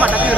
எடுமா டக்கு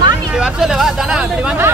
மாமி வர சொல்லு வா தானே இப்படி வந்து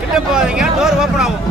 கிட்ட போகாதீங்க டோர் ஓப்பன் ஆகும்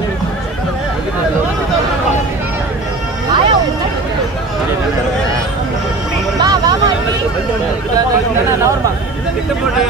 கிட்ட போட்டு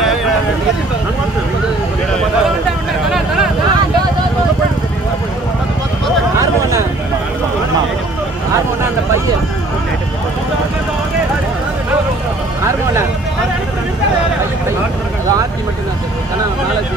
ஆர்த்தி மட்டும்தான் சார். ஆனால் நாளைக்கு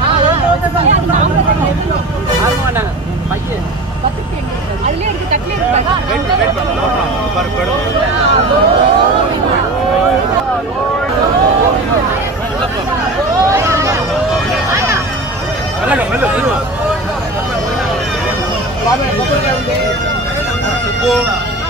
ஆ, ஆ. அதுலயே இருக்கு தட்டுலயே இருக்கு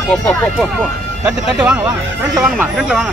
போ போ போ போ. தட்டு தட்டு வாங்க வாங்க. ஃப்ரெண்ட்ல வாங்கம்மா ஃப்ரெண்ட்ல வாங்க.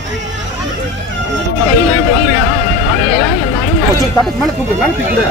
மேலே தூக்கு மேலே தூக்கு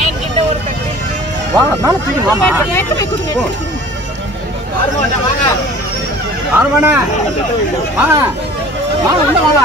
என்கிட்ட வாங்க மேலே தூக்கு வாமா என்கிட்ட போய் கொடுங்க. வாங்க வாங்க உள்ள வாங்க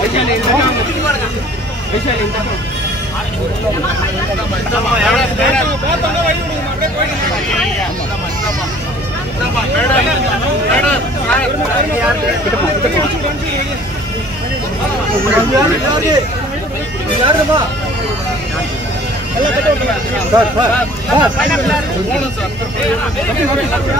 வைஷாலி வாங்க. வைஷாலி ಸರ್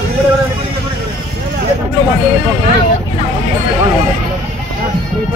பக்கம். கிட்ட போ, கிட்ட போ. சார் சார் சார் இந்த இடத்துல போ. வாங்க, வாங்க, வாங்க, வாங்க. ஆ, ஓகே. வாங்க வாங்க